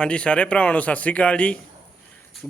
ਹਾਂਜੀ ਸਾਰੇ ਭਰਾਵਾਂ ਨੂੰ ਸਤਿ ਸ੍ਰੀ ਅਕਾਲ ਜੀ।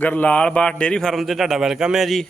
ਗਰਲਾਲ ਬਾਠ ਡੇਰੀ ਫਾਰਮ ਤੇ ਤੁਹਾਡਾ ਵੈਲਕਮ ਹੈ ਜੀ।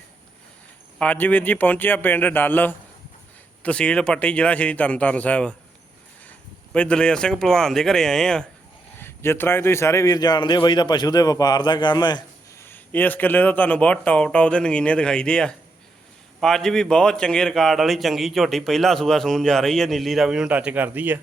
ਅੱਜ ਵੀਰ ਜੀ ਪਹੁੰਚਿਆ ਪਿੰਡ ਡੱਲ ਤਹਿਸੀਲ ਪੱਟੀ, ਜ਼ਿਲ੍ਹਾ ਸ਼੍ਰੀ ਤਰਨਤਾਰਨ ਸਾਹਿਬ। ਬਈ ਦਲੇਰ ਸਿੰਘ ਭਲਵਾਨ ਦੇ ਘਰੇ ਆਏ ਆ। ਜਿਸ ਤਰ੍ਹਾਂ ਕਿ ਤੁਸੀਂ ਸਾਰੇ ਵੀਰ ਜਾਣਦੇ ਹੋ ਬਈ ਦਾ ਪਸ਼ੂ ਦੇ ਵਪਾਰ ਦਾ ਕੰਮ ਹੈ। ਇਸ ਕਿੱਲੇ ਦਾ ਤੁਹਾਨੂੰ ਬਹੁਤ ਟੌਪ ਟੌਪ ਦੇ ਨਗੀਨੇ ਦਿਖਾਈਦੇ ਆ। ਅੱਜ ਵੀ ਬਹੁਤ ਚੰਗੇ ਰਿਕਾਰਡ ਵਾਲੀ ਚੰਗੀ ਝੋਟੀ ਪਹਿਲਾ ਸੂਆ ਸੂਣ ਜਾ ਰਹੀ ਹੈ। ਨੀਲੀ ਰਾਵੀ ਨੂੰ ਟੱਚ ਕਰਦੀ ਹੈ।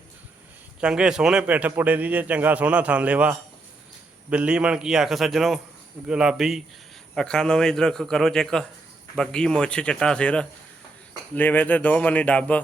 ਚੰਗੇ ਸੋਹਣੇ ਪਿੱਠ ਪੁੜੇ ਦੀ ਜੇ ਚੰਗਾ ਸੋਹਣਾ ਥਣ ਲੇਵਾ। ਬਿੱਲੀ ਮਣ ਕੀ ਅੱਖ ਸੱਜਣੋ, ਗੁਲਾਬੀ ਅੱਖਾਂ ਦੋਵੇਂ ਇਧਰ ਕਰੋ ਚੈੱਕ, ਬੱਗੀ, ਮੁੱਛ, ਚਿੱਟਾ ਸਿਰ, ਲੇਵੇ ਤੇ ਦੋ ਮੰਨੀ ਡੱਬ।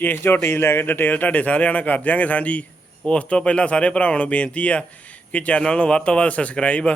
ਇਸ ਝੋਟੀ ਦੀ ਲੈ ਕੇ ਡਿਟੇਲ ਤੁਹਾਡੇ ਸਾਰਿਆਂ ਨਾਲ ਕਰ ਦਿਆਂਗੇ ਸਾਂਝੀ। ਉਸ ਤੋਂ ਪਹਿਲਾਂ ਸਾਰੇ ਭਰਾਵਾਂ ਨੂੰ ਬੇਨਤੀ ਆ ਕਿ ਚੈਨਲ ਨੂੰ ਵੱਧ ਤੋਂ ਵੱਧ ਸਬਸਕ੍ਰਾਈਬ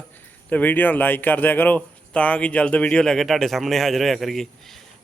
ਤੇ ਵੀਡੀਓ ਨੂੰ ਲਾਈਕ ਕਰ ਦਿਆ ਕਰੋ ਤਾਂ ਕਿ ਜਲਦ ਵੀਡੀਓ ਲੈ ਕੇ ਤੁਹਾਡੇ ਸਾਹਮਣੇ ਹਾਜ਼ਰ ਹੋਇਆ ਕਰੀਏ।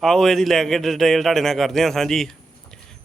ਆਓ ਇਹਦੀ ਲੈ ਕੇ ਡਿਟੇਲ ਤੁਹਾਡੇ ਨਾਲ ਕਰਦੇ ਹਾਂ ਸਾਂਝੀ।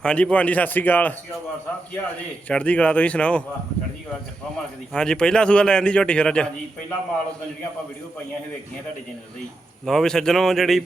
ਹਾਂਜੀ ਭਗਵਾਨ ਜੀ ਸਤਿ ਸ੍ਰੀ ਅਕਾਲ। ਬਾਤ ਸਾਹਿਬ ਕੀ ਹਾਲ ਜੀ ਚੜ੍ਹਦੀ ਕਲਾ ਤੁਸੀਂ ਸੁਣਾਓ? ਵਾਹ ਚੜ੍ਹਦੀ ਕਲਾ ਕਿਰਪਾ ਮਾਲਕ ਦੀ। ਹਾਂਜੀ ਪਹਿਲਾ ਸੂਆ ਲੈਣ ਦੀ ਝੋਟੀ ਫਿਰ ਅੱਜ। ਹਾਂਜੀ ਪਹਿਲਾ ਮਾਲ ਉਦੋਂ ਜਿਹੜੀਆਂ ਆਪਾਂ ਵੀਡੀਓ ਪਾਈਆਂ ਸੀ ਵੇਖੀਆਂ ਤੁਹਾਡੇ ਚੈਨਲ ਤੇ ਹੀ। ਲਓ ਵੀ ਸੱਜਣੋ ਜਿਹੜੀ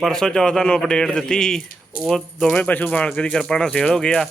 ਪਰਸੋਂ ਚੌਥ ਤੁਹਾਨੂੰ ਅਪਡੇਟ ਦਿੱਤੀ ਸੀ ਉਹ ਦੋਵੇਂ ਪਸ਼ੂ ਮਾਲਕ ਦੀ ਕਿਰਪਾ ਨਾਲ ਸੇਲ ਹੋ ਗਏ ਆ।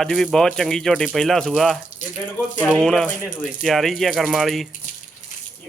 ਅੱਜ ਵੀ ਬਹੁਤ ਚੰਗੀ ਝੋਟੀ ਪਹਿਲਾ ਸੂਆ। ਇਹ ਬਿਲਕੁਲ ਤਿਆਰੀ ਲੂਣ ਆ ਪਹਿਲੇ ਸੂਏ। ਤਿਆਰੀ ਜੀ ਆ ਕਰਮ ਵਾਲੀ।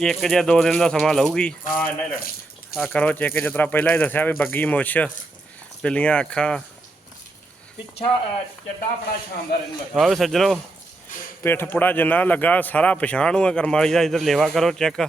ਇੱਕ ਜਾਂ ਦੋ ਦਿਨ ਦਾ ਸਮਾਂ ਲਊਗੀ। ਹਾਂ ਇੰਨਾ ਹੀ ਲੈਣਾ। ਆ ਕਰੋ ਚੈੱਕ ਜਿਸ ਤਰ੍ਹਾਂ ਪਹਿਲਾਂ ਹੀ ਦੱਸਿਆ ਵੀ ਬੱਗੀ ਮੁੱਛ ਪਿੱਲੀਆਂ ਅੱਖਾਂ। ਪਿੱਛਾ ਅਹ, ਚੱਡਾ ਆਪਣਾ ਸ਼ਾਨਦਾਰ ਇਹਨੂੰ। ਲੱਗਾ ਆਹ ਵੀ ਸੱਜਣੋ ਪਿੱਠ ਪੁੜਾ ਜਿੰਨਾ ਲੱਗਾ ਸਾਰਾ ਪਛਾਣ ਹੋਇਆ ਕਰਮ ਵਾਲੀ ਦਾ ਇਧਰ ਲੇਵਾ ਕਰੋ ਚੈੱਕ।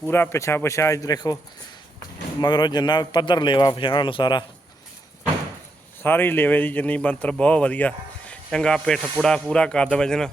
ਪੂਰਾ ਪਿਛਾ ਪਿਛਾ ਇਧਰ ਦੇਖੋ। ਮਗਰੋਂ ਜਿੰਨਾ ਪੱਧਰ ਲੇਵਾ ਪਛਾਣ ਨੂੰ ਸਾਰਾ। ਸਾਰੀ ਲੇਵੇ ਦੀ ਜਿੰਨੀ ਬੰਤਰ ਬਹੁਤ ਵਧੀਆ। ਚੰਗਾ ਪਿੱਠ ਪੁੜਾ ਪੂਰਾ ਕੱਦ ਵਜਨ।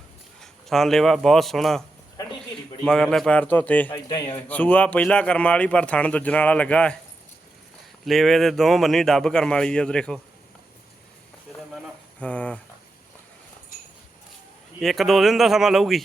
ਥਾਂ ਲੇਵਾ ਬਹੁਤ ਸੋਹਣਾ। ਠੰਡੀ ਧੀਰੀ ਬੜੀ ਮਗਰਲੇ ਪੈਰ ਧੋਤੇ। ਐਦਾਂ ਹੀ ਆ। ਵੇਖੋ। ਸੂਆ ਪਹਿਲਾ ਕਰਮ ਵਾਲੀ ਪਰ ਥਣ ਦੁੱਜਣ ਵਾਲਾ ਲੱਗਾ ਹੈ। ਲੇਵੇ ਦੇ ਦੋ ਮੰਨੀ ਡੱਬ ਕਰਮ ਵਾਲੀ ਦੀ ਉਧਰ ਦੇਖੋ ਹਾਂ। ਇੱਕ ਦੋ ਦਿਨ ਦਾ ਸਮਾਂ ਲਊਗੀ।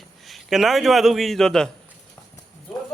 ਕਿੰਨਾ ਕੁ ਜਵਾ ਦੂਗੀ ਜੀ ਦੁੱਧ? ਦੁੱਧ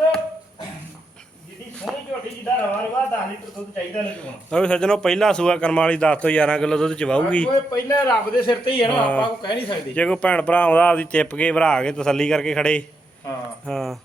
ਜਿਹੜੀ ਸੋਹਣੀ ਝੋਟੀ ਜਿੱਡਾ ਰਵਾ ਰਵਾ 10 ਲੀਟਰ ਦੁੱਧ ਚਾਹੀਦਾ ਨੇ ਚੋਣ ਲਓ ਵੀ ਸੱਜਣੋ ਪਹਿਲਾ ਸੂਆ ਕਰਮ ਵਾਲੀ 10 ਤੋਂ 11 ਕਿਲੋ ਦੁੱਧ ਚਵਾਊਗੀ। ਕੋਈ ਪਹਿਲਾਂ ਰੱਬ ਦੇ ਸਿਰ ਤੇ ਹੀ ਹੈ ਨਾ। ਆਪਾਂ ਕੋ ਕਹਿ ਨਹੀਂ ਸਕਦੇ। ਜੇ ਕੋਈ ਭੈਣ ਭਰਾ ਆਉਂਦਾ ਆਪਦੀ ਟਿੱਪ ਕੇ ਭਰਾ ਕੇ ਤਸੱਲੀ ਕਰਕੇ ਖੜੇ। ਹਾਂ। ਹਾਂ।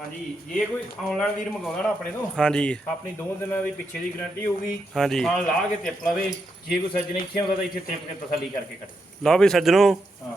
ਹਾਂਜੀ ਜੇ ਕੋਈ ਆਨਲਾਈਨ ਵੀਰ ਮੰਗਾਉਂਦਾ ਨਾ ਆਪਣੇ ਤੋਂ ਹਾਂਜੀ। ਆਪਣੀ ਦੋ ਦਿਨਾਂ ਦੀ ਪਿੱਛੇ ਦੀ ਗਾਰੰਟੀ ਹੋਊਗੀ। ਹਾਂਜੀ। ਹਾਂ ਲਾ ਕੇ ਟਿਪ ਲਵੇ ਜੇ ਕੋਈ ਸੱਜਣ ਇੱਥੇ ਆਉਂਦਾ ਤਾਂ ਇੱਥੇ ਟਿਪ ਕੇ ਤਸੱਲੀ ਕਰਕੇ ਕੱਢ। ਲਓ ਵੀ ਸੱਜਣੋ।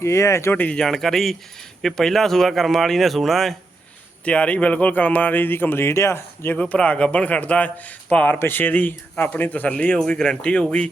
ਇਹ ਹੈ ਝੋਟੀ ਦੀ ਜਾਣਕਾਰੀ ਵੀ ਪਹਿਲਾ ਸੂਆ ਕਰਮ ਵਾਲੀ ਨੇ ਸੂਣਾ ਹੈ। ਤਿਆਰੀ ਬਿਲਕੁਲ ਕਰਮ ਵਾਲੀ ਦੀ ਕੰਪਲੀਟ ਆ। ਜੇ ਕੋਈ ਭਰਾ ਗੱਬਣ ਖੜਦਾ ਭਾਰ ਪਿੱਛੇ ਦੀ ਆਪਣੀ ਤਸੱਲੀ ਹੋਊਗੀ ਗਾਰੰਟੀ ਹੋਊਗੀ।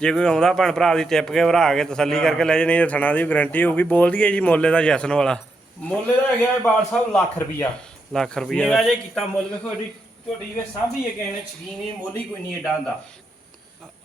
ਜੇ ਕੋਈ ਆਉਂਦਾ ਭੈਣ ਭਰਾ ਦੀ ਟਿੱਪ ਕੇ ਭਰਾ ਕੇ ਤਸੱਲੀ ਕਰਕੇ ਲੈ ਜੇ ਨਹੀਂ ਤਾਂ ਥਣਾ ਦੀ ਗਾਰੰਟੀ ਹੋਊਗੀ। ਬੋਲਦੀ ਹੈ ਜੀ ਮੋਲੇ ਦਾ ਜੈਸਨ ਵਾਲਾ। ਮੁੱਲ ਦਾ ਹੈਗਾ ਬਾਲ ਸਾਹਿਬ ਲੱਖ ਰੁਪਿਆ ਲੱਖ ਰੁਪਈਆ ਮੇਰਾ ਜੇ ਕੀਤਾ ਮੁੱਲ ਵੇਖੋ ਏਡੀ ਤੁਹਾਡੀ ਵੇ ਸਾਂਭੀ ਹੈ ਕਿਸੇ ਨੇ ਛਕੀਨ ਇਹ ਮੁੱਲ ਹੀ ਕੋਈ ਨਹੀਂ ਏਡਾ ਹੁੰਦਾ।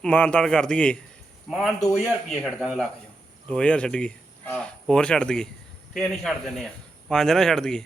ਮਾਨਤਾਨ ਕਰ ਦਈਏ। ਮਾਨ 2000 ਰੁਪਏ ਛੱਡ ਦਾਂਗੇ ਲੱਖ ਚੋਂ। 2000 ਛੱਡ ਗਈ। ਹਾਂ। ਹੋਰ ਛੱਡ ਦਈਏ। ਫੇਰ ਨਹੀਂ ਛੱਡ ਦਿੰਨੇ ਆ। ਪੰਜ ਨਾ ਛੱਡ ਦਈਏ।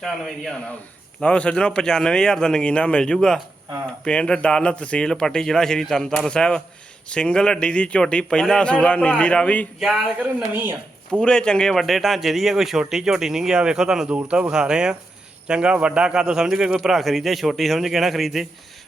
95 ਦੀ ਆਣਾ ਹੋਊ ਲਓ ਸੱਜਣੋ 95000 ਦਾ ਨਗੀਨਾ ਮਿਲ ਜੂਗਾ। ਹਾਂ। ਪਿੰਡ ਡੱਲ ਤਹਿਸੀਲ ਪੱਟੀ ਜ਼ਿਲ੍ਹਾ ਸ਼੍ਰੀ ਤਰਨਤਾਰਨ ਸਾਹਿਬ। ਸਿੰਗਲ ਹੱਡੀ ਦੀ ਝੋਟੀ ਪਹਿਲਾ ਸੂਆ ਨੀਲੀ ਰਾਵੀ। ਯਾਦ ਕਰੋ ਨਵੀਂ ਆ। ਪੂਰੇ ਚੰਗੇ ਵੱਡੇ ਢਾਂਚੇ ਦੀ ਹੈ ਕੋਈ ਛੋਟੀ ਝੋਟੀ ਨਹੀਂ ਗਿਆ। ਵੇਖੋ ਤੁਹਾਨੂੰ ਦੂਰ ਤੋਂ ਵਿਖਾ ਰਹੇ ਆ ਚੰਗਾ ਵੱਡਾ ਕੱਦ ਸਮਝ ਕੇ ਕੋਈ ਭਰਾ ਖਰੀਦੇ ਛੋਟੀ ਸਮਝ ਕੇ ਨਾ ਖਰੀਦੇ।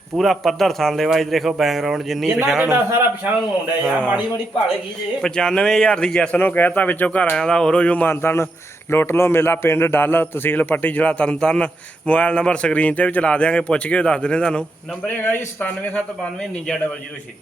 ਪੂਰਾ ਪੱਧਰ ਥਾਂ ਲੈਵਾ ਇਧਰ ਦੇਖੋ ਬੈਕਗ੍ਰਾਉਂਡ ਜਿੰਨੀ ਜਿੰਨਾ ਪਛਾਣ ਕਿਦਾ ਸਾਰਾ ਪਛਾਣ ਨੂੰ ਆਉਂਦਾ ਯਾਰ। ਮਾੜੀ ਮਾੜੀ ਭਾਲੇਗੀ ਜੇ। 95000 ਦੀ ਜੈਸਨੋ ਕਹਿਤਾ ਵਿੱਚੋਂ ਘਰ ਆਇਆਂ ਦਾ ਹੋਰ ਜੂ ਮਾਨਤਨ ਲੁੱਟ ਲੋ ਮੇਲਾ ਪਿੰਡ ਡੱਲ ਤਹਿਸੀਲ ਪੱਟੀ ਜ਼ਿਲ੍ਹਾ ਤਰਨਤਾਰਨ ਮੋਬਾਈਲ ਨੰਬਰ ਸਕਰੀਨ ਤੇ ਵੀ ਚਲਾ ਦਿਆਂਗੇ ਪੁੱਛ ਕੇ ਦੱਸ ਦਿੰਦੇ ਤੁਹਾਨੂੰ। ਨੰਬਰ ਹੈਗਾ ਜੀ 9779299006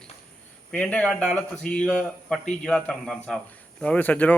ਪਿੰਡ ਹੈਗਾ ਡੱਲ ਤਹਿਸੀਲ ਪੱਟੀ ਜ਼ਿਲ੍ਹਾ ਤਰਨਤਾਰਨ ਸਾਹਿਬ। ਲਓ ਵੀ ਸੱਜਣੋ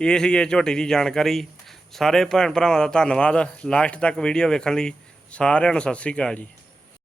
ਇਹ ਸੀ ਇਹ ਝੋਟੀ ਦੀ ਜਾਣਕਾਰੀ। ਸਾਰੇ ਭੈਣ ਭਰਾਵਾਂ ਦਾ ਧੰਨਵਾਦ। ਲਾਸਟ ਤੱਕ ਵੀਡੀਓ ਵੇਖਣ ਲਈ ਸਾਰਿਆਂ ਨੂੰ ਸਤਿ ਸ੍ਰੀ ਅਕਾਲ ਜੀ।